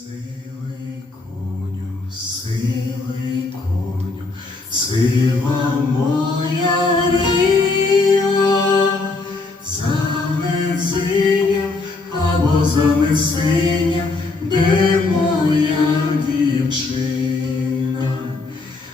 Сивий коню, сивий коню, сива моя ріла, занесиня або занесиня, де моя дівчина,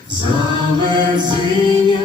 завезиня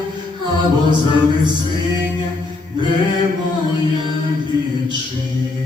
або занесиня, де моя дівчина.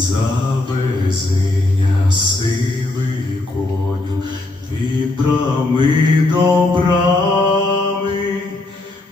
Завезення сивий коню від брами до брами,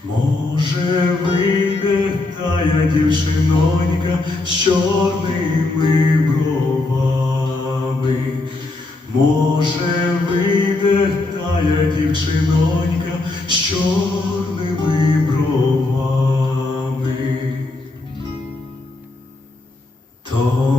може вийде тая дівчинонька з чорними бровами, може вийде тая дівчинонька з чорними бровами. То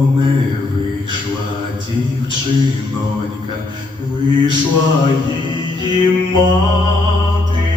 вийшла дівчинонька, вийшла її мати.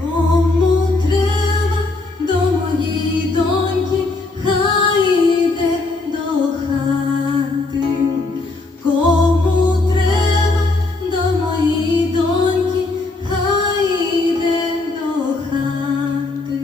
Кому треба до моєї доньки, хай іде до хати. Кому треба до моєї доньки, хай іде до хати.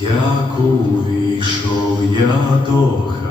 Як увійшов я до хати,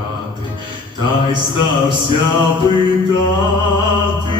та й стався питати,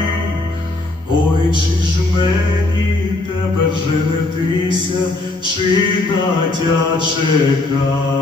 ой, чи ж мені тепер женитися, чи натя чекати?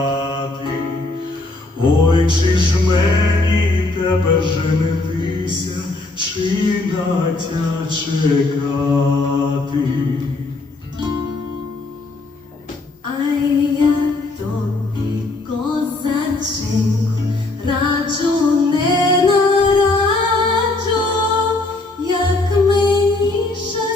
Ой, чи ж мені тепер женитися, чи натя чекати?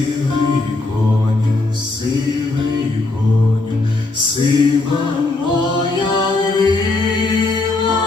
Сивий коню, сивий коню, сива моя рила,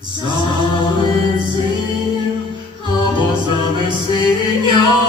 завезиня або занесиня,